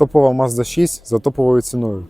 Топова Mazda 6 за топовою ціною.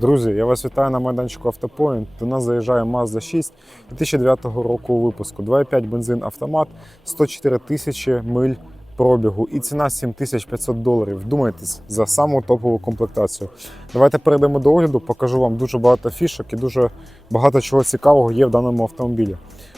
Друзі, я вас вітаю на майданчику Автопоінт. До нас заїжджає Mazda 6 2009 року випуску. 2,5 бензин автомат, 104 тисячі миль пробігу і ціна 7500 доларів. Вдумайтесь за саму топову комплектацію. Давайте перейдемо до огляду, покажу вам дуже багато фішок і дуже багато чого цікавого є в даному автомобілі.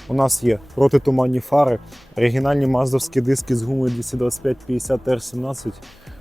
У нас є протитуманні фари, оригінальні маздовські диски з гумою 225-50 R17.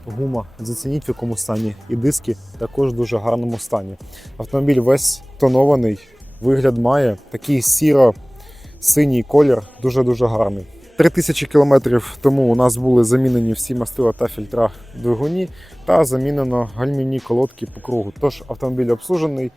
Гума зацініть в якому стані, і диски також в дуже гарному стані. Автомобіль весь тонований, вигляд має такий сіро-синій колір, дуже-дуже гарний. 3000 кілометрів тому у нас були замінені всі мастила та фільтра двигуні та замінено гальмівні колодки по кругу. Тож автомобіль обслужений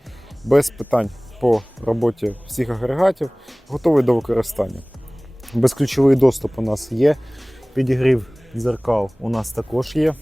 без питань по роботі всіх агрегатів, готовий до використання. Безключовий доступ у нас є. Підігрів дзеркал у нас також є.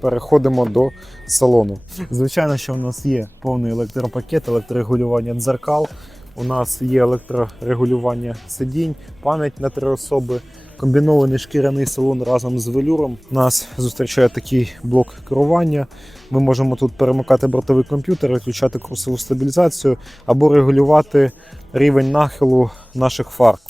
Переходимо до салону. Звичайно, що у нас є повний електропакет, електрорегулювання дзеркал. У нас є електрорегулювання сидінь, пам'ять на три особи, комбінований шкіряний салон разом з велюром. Нас зустрічає такий блок керування. Ми можемо тут перемикати бортовий комп'ютер, виключати курсову стабілізацію або регулювати рівень нахилу наших фар.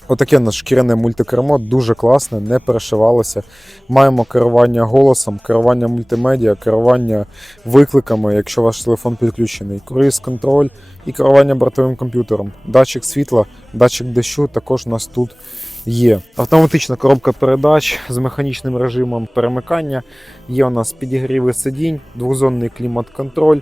Отаке наше шкіряне мультикермо дуже класне, не перешивалося. Маємо керування голосом, керування мультимедіа, керування викликами, якщо ваш телефон підключений, круїз контроль і керування бортовим комп'ютером. Датчик світла, датчик дощу також у нас тут є. Автоматична коробка передач з механічним режимом перемикання. Є у нас підігріви сидінь, двохзонний клімат-контроль,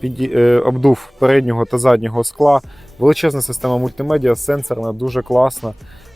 піді... е, обдув переднього та заднього скла, величезна система мультимедіа, сенсорна, дуже класна,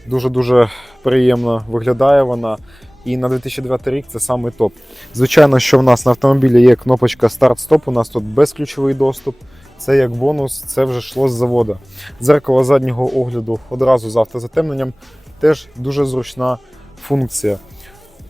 дуже-дуже приємно виглядає вона. І на 2009 рік це саме топ. Звичайно, що в нас на автомобілі є кнопочка старт-стоп, у нас тут безключовий доступ. Це як бонус, це вже йшло з заводу. Дзеркало заднього огляду одразу з автозатемненням теж дуже зручна функція.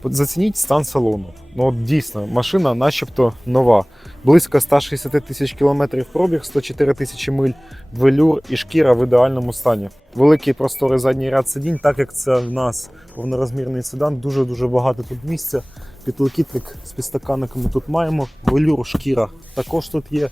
Зацініть стан салону. Ну от дійсно, машина начебто нова. Близько 160 тисяч кілометрів пробіг, 104 тисячі миль, велюр і шкіра в ідеальному стані. Великий просторий задній ряд сидінь, так як це в нас повнорозмірний седан, дуже-дуже багато тут місця. Підлокітник з підстаканниками тут маємо. Велюр, шкіра також тут є.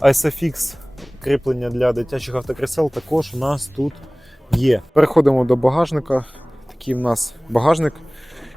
ISOFIX кріплення для дитячих автокресел також у нас тут є. Переходимо до багажника. Такий в нас багажник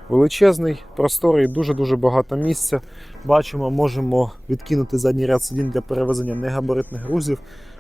величезний, просторий, дуже-дуже багато місця. Бачимо, можемо відкинути задній ряд сидінь для перевезення негабаритних грузів.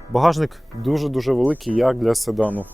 Багажник дуже-дуже великий, як для седану.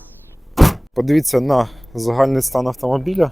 Подивіться на загальний стан автомобіля.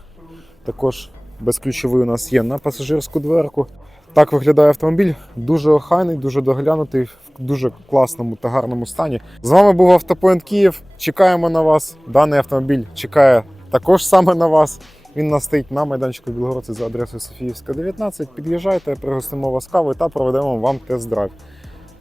Також безключовий у нас є на пасажирську дверку. Так виглядає автомобіль. Дуже охайний, дуже доглянутий, в дуже класному та гарному стані. З вами був Автопоінт Київ. Чекаємо на вас. Даний автомобіль чекає також саме на вас. Він нас стоїть на майданчику Білгородці за адресою Софіївська, 19. Під'їжджайте, пригостимо вас кавою та проведемо вам тест-драйв.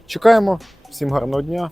Чекаємо. Всім гарного дня.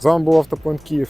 З вами був Автопоінт Київ.